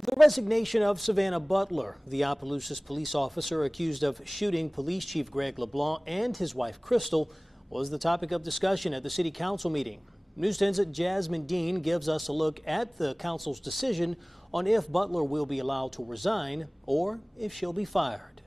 The resignation of Savannah Butler, the Opelousas police officer accused of shooting Police Chief Graig LeBlanc and his wife Crystal, was the topic of discussion at the City Council meeting. News 10's Jasmine Dean gives us a look at the council's decision on if Butler will be allowed to resign or if she'll be fired.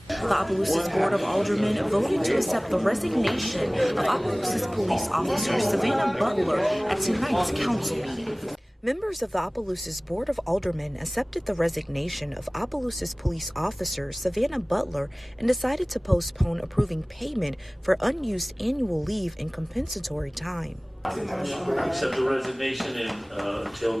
The Opelousas Board of Aldermen voted to accept the resignation of Opelousas police officer Savannah Butler at tonight's council meeting. Members of the Opelousas Board of Aldermen accepted the resignation of Opelousas police officer Savannah Butler and decided to postpone approving payment for unused annual leave and compensatory time. Accept the resignation and uh, until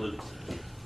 the,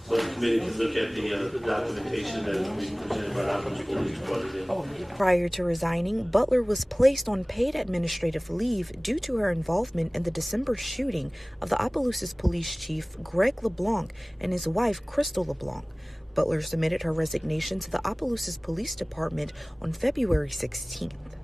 so the committee can look at the, uh, the documentation that being presented by Opelousas Police Department. Prior to resigning, Butler was placed on paid administrative leave due to her involvement in the December shooting of the Opelousas police chief Graig LeBlanc and his wife Crystal LeBlanc. Butler submitted her resignation to the Opelousas Police Department on February 16th.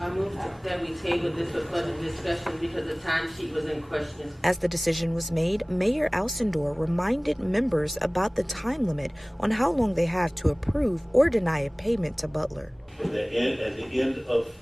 I move that we table this for further discussion because the timesheet was in question. As the decision was made, Mayor Alsandor reminded members about the time limit on how long they have to approve or deny a payment to Butler. At the end, at the end of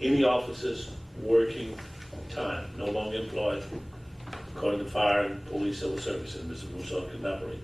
any officer's working time, no longer employed, according to fire and police civil services, Mr. Russo can operate.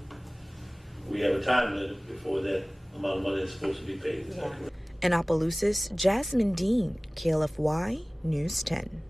We have a time limit before that amount of money is supposed to be paid. Is that correct? In Opelousas, Jasmine Dean, KLFY News 10.